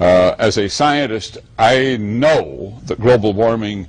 Uh, as a scientist, I know that global warming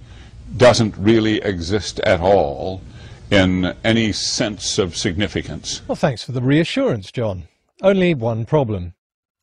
doesn't really exist at all in any sense of significance. Well, thanks for the reassurance, John. Only one problem.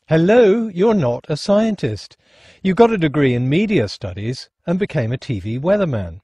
Hello, you're not a scientist. You got a degree in media studies and became a TV weatherman.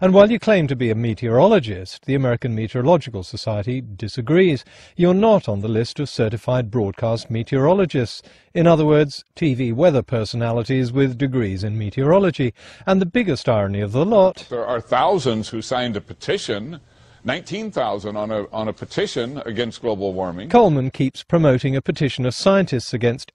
And while you claim to be a meteorologist, the American Meteorological Society disagrees. You're not on the list of certified broadcast meteorologists. In other words, TV weather personalities with degrees in meteorology. And the biggest irony of the lot... There are thousands who signed a petition 19,000 on a, on a petition against global warming. Coleman keeps promoting a petition of scientists against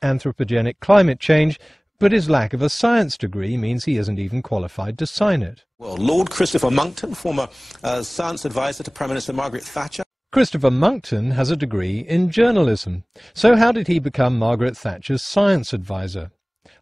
anthropogenic climate change, but his lack of a science degree means he isn't even qualified to sign it. Well, Lord Christopher Monckton, former uh, science advisor to Prime Minister Margaret Thatcher. Christopher Monckton has a degree in journalism. So how did he become Margaret Thatcher's science advisor?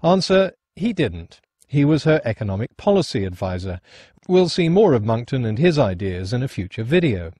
Answer, he didn't. He was her economic policy advisor. We'll see more of Monckton and his ideas in a future video.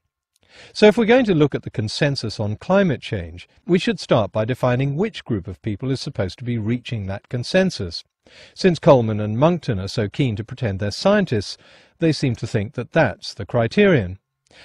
So if we're going to look at the consensus on climate change, we should start by defining which group of people is supposed to be reaching that consensus. Since Coleman and Monckton are so keen to pretend they're scientists, they seem to think that that's the criterion.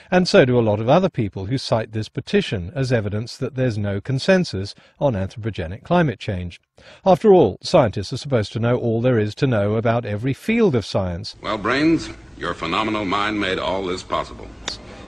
And so do a lot of other people who cite this petition as evidence that there's no consensus on anthropogenic climate change. After all, scientists are supposed to know all there is to know about every field of science. Well, Brains, your phenomenal mind made all this possible.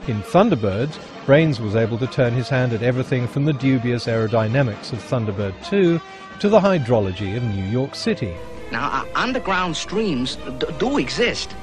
In Thunderbirds, Brains was able to turn his hand at everything from the dubious aerodynamics of Thunderbird 2 to the hydrology of New York City. Now, uh, underground streams do exist,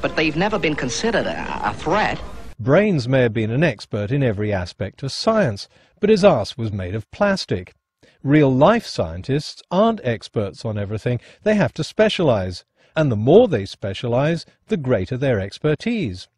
but they've never been considered a, a threat. Brains may have been an expert in every aspect of science, but his ass was made of plastic. Real-life scientists aren't experts on everything. They have to specialize. And the more they specialize, the greater their expertise.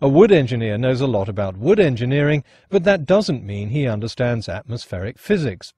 A wood engineer knows a lot about wood engineering, but that doesn't mean he understands atmospheric physics.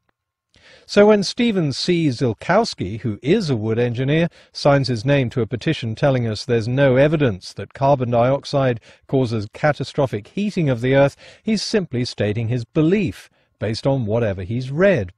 So when Steven C. Zylkowski, who is a wood engineer, signs his name to a petition telling us there's no evidence that carbon dioxide causes catastrophic heating of the Earth, he's simply stating his belief, based on whatever he's read.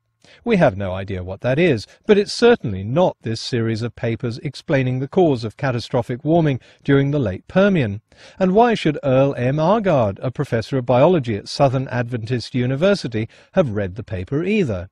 We have no idea what that is, but it's certainly not this series of papers explaining the cause of catastrophic warming during the late Permian. And why should Earl M. Aagaard, a professor of biology at Southern Adventist University, have read the paper either?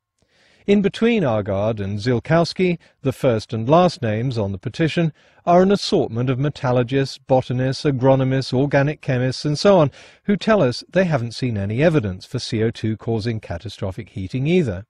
In between Aagaard and Zylkowski, the first and last names on the petition are an assortment of metallurgists, botanists, agronomists, organic chemists, and so on, who tell us they haven't seen any evidence for CO2 causing catastrophic heating either.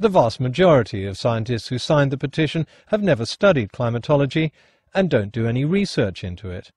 The vast majority of scientists who signed the petition have never studied climatology and don't do any research into it.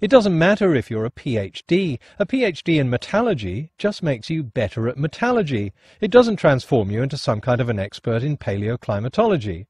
It doesn't matter if you're a PhD. A PhD in metallurgy just makes you better at metallurgy. It doesn't transform you into some kind of an expert in paleoclimatology.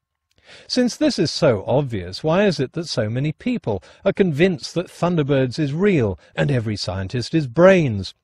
Since this is so obvious, why is it that so many people are convinced that Thunderbirds is real and every scientist is brains?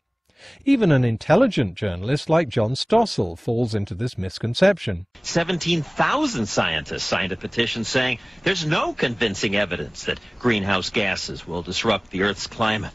Even an intelligent journalist like John Stossel falls into this misconception. 17,000 scientists signed a petition saying there's no convincing evidence that greenhouse gases will disrupt the Earth's climate.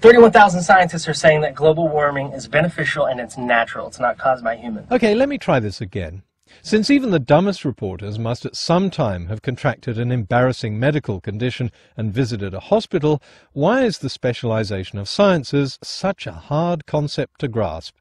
31,000 scientists are saying that global warming is beneficial and it's natural. It's not caused by humans. Okay, let me try this again. Since even the dumbest reporters must at some time have contracted an embarrassing medical condition and visited a hospital, why is the specialization of sciences such a hard concept to grasp?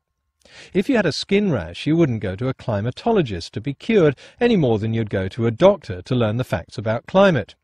If you had a skin rash, you wouldn't go to a climatologist to be cured any more than you'd go to a doctor to learn the facts about climate.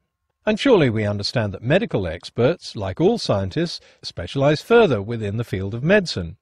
And surely we understand that medical experts, like all scientists, specialize further within the field of medicine.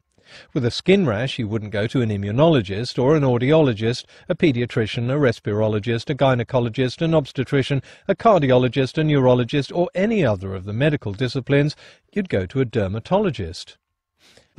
With a skin rash, you wouldn't go to an immunologist or an audiologist, a pediatrician, a respirologist, a gynecologist, an obstetrician, a cardiologist, a neurologist, or any other of the medical disciplines. You'd go to a dermatologist.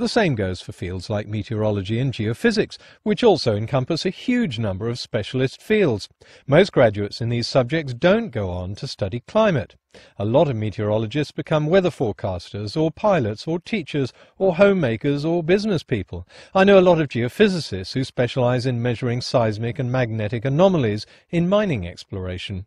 The same goes for fields like meteorology and geophysics, which also encompass a huge number of specialist fields. Most graduates in these subjects don't go on to study climate. A lot of meteorologists become weather forecasters, or pilots, or teachers, or homemakers, or business people. I know a lot of geophysicists who specialize in measuring seismic and magnetic anomalies in mining exploration.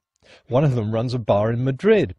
One of them runs a bar in Madrid.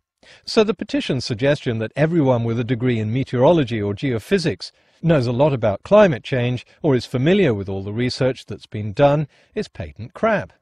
So the petition's suggestion that everyone with a degree in meteorology or geophysics knows a lot about climate change or is familiar with all the research that's been done is patent crap.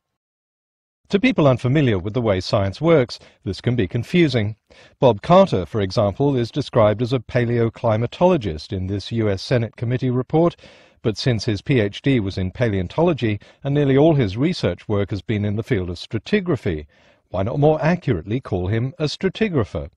To people unfamiliar with the way science works, this can be confusing. Bob Carter, for example, is described as a paleoclimatologist in this US Senate committee report, but since his PhD was in paleontology and nearly all his research work has been in the field of stratigraphy, why not more accurately call him a stratigrapher?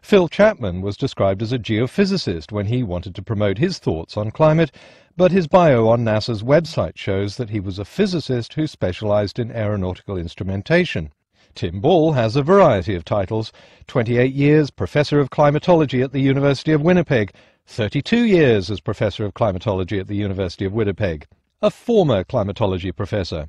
Phil Chapman was described as a geophysicist when he wanted to promote his thoughts on climate, but his bio on NASA's website shows that he was a physicist who specialized in aeronautical instrumentation. Tim Ball has a variety of titles 28 years Professor of Climatology at the University of Winnipeg, 32 years as Professor of Climatology at the University of Winnipeg, a former climatology professor.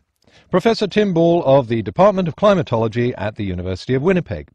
Professor Tim Ball of the Department of Climatology at the University of Winnipeg.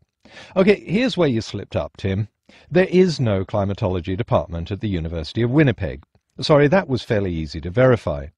OK, here's where you slipped up, Tim. There is no climatology department at the University of Winnipeg. Sorry, that was fairly easy to verify.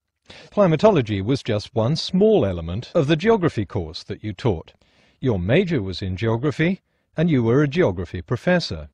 Climatology was just one small element of the geography course that you taught. Your major was in geography, and you were a geography professor.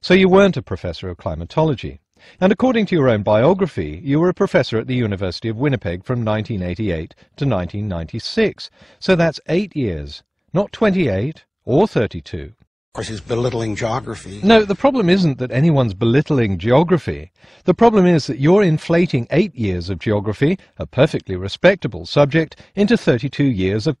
So you weren't a professor of climatology. And according to your own biography, you were a professor at the University of Winnipeg from 1988 to 1996. So that's eight years, not 28 or 32 Of course, he's belittling geography. No, the problem isn't that anyone's belittling geography. The problem is that you're inflating eight years of geography, a perfectly respectable subject, into 32 years of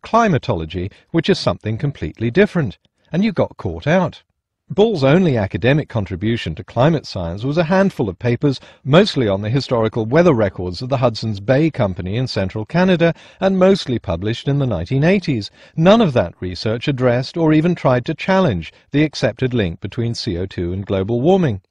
climatology, which is something completely different. And you got caught out. Ball's only academic contribution to climate science was a handful of papers, mostly on the historical weather records of the Hudson's Bay Company in central Canada, and mostly published in the 1980s. None of that research addressed or even tried to challenge the accepted link between CO2 and global warming.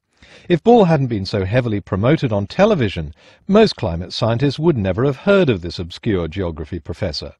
If Ball hadn't been so heavily promoted on television, most climate scientists would never have heard of this obscure geography professor.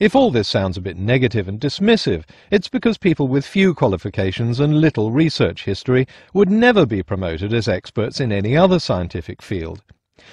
If all this sounds a bit negative and dismissive, it's because people with few qualifications and little research history would never be promoted as experts in any other scientific field.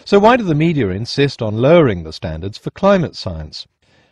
So why do the media insist on lowering the standards for climate science?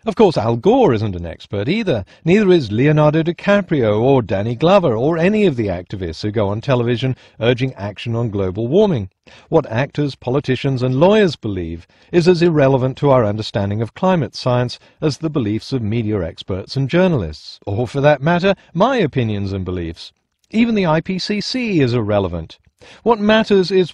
Of course, Al Gore isn't an expert either. Neither is Leonardo DiCaprio or Danny Glover or any of the activists who go on television urging action on global warming. What actors, politicians and lawyers believe is as irrelevant to our understanding of climate science as the beliefs of media experts and journalists, or for that matter, my opinions and beliefs. Even the IPCC is irrelevant. What matters is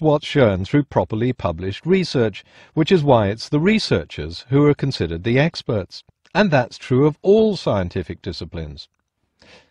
what's shown through properly published research, which is why it's the researchers who are considered the experts. And that's true of all scientific disciplines.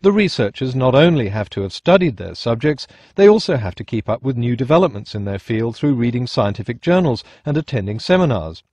The researchers not only have to have studied their subjects, they also have to keep up with new developments in their field through reading scientific journals and attending seminars.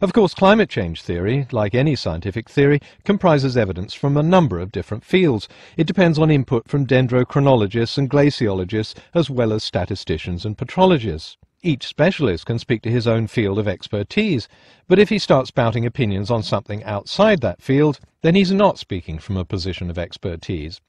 Of course, climate change theory, like any scientific theory, comprises evidence from a number of different fields. It depends on input from dendrochronologists and glaciologists, as well as statisticians and petrologists. Each specialist can speak to his own field of expertise, but if he starts spouting opinions on something outside that field, then he's not speaking from a position of expertise.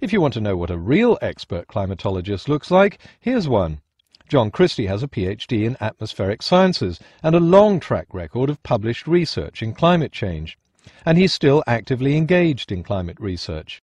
If you want to know what a real expert climatologist looks like, here's one. John Christy has a PhD in atmospheric sciences and a long track record of published research in climate change, and he's still actively engaged in climate research.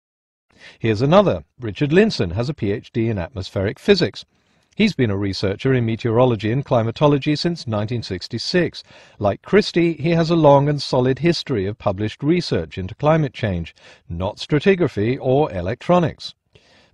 Here's another. Richard Lindzen has a PhD in atmospheric physics. He's been a researcher in meteorology and climatology since 1966. Like Christy, he has a long and solid history of published research into climate change, not stratigraphy or electronics.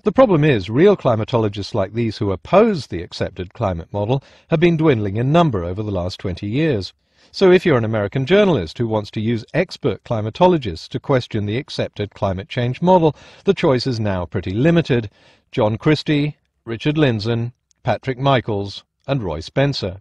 The problem is, real climatologists like these who oppose the accepted climate model have been dwindling in number over the last 20 years. So if you're an American journalist who wants to use expert climatologists to question the accepted climate change model, the choice is now pretty limited. John Christy, Richard Lindzen, Patrick Michaels, and Roy Spencer.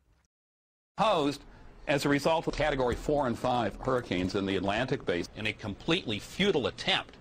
Posed as a result of Category 4 and 5 hurricanes in the Atlantic basin in a completely futile attempt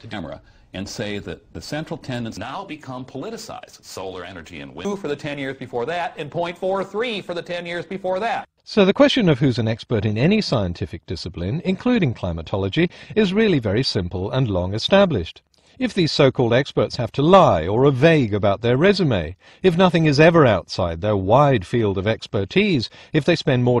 to camera and say that the central tendency now become politicized. Solar energy and wind for the 10 years before that, and 0.43 for the 10 years before that. So the question of who's an expert in any scientific discipline, including climatology, is really very simple and long established. If these so-called experts have to lie or are vague about their resume, if nothing is ever outside their wide field of expertise, if they spend more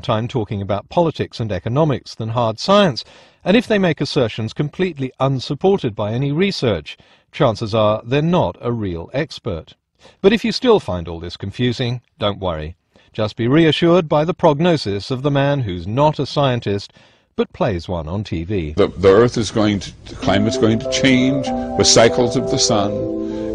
time talking about politics and economics than hard science, and if they make assertions completely unsupported by any research, chances are they're not a real expert. But if you still find all this confusing, don't worry. Just be reassured by the prognosis of the man who's not a scientist, but plays one on TV. The, the Earth is going to, the climate's going to change with cycles of the sun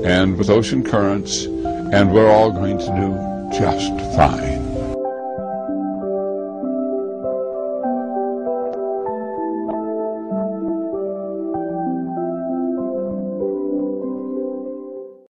and with ocean currents, and we're all going to do just fine.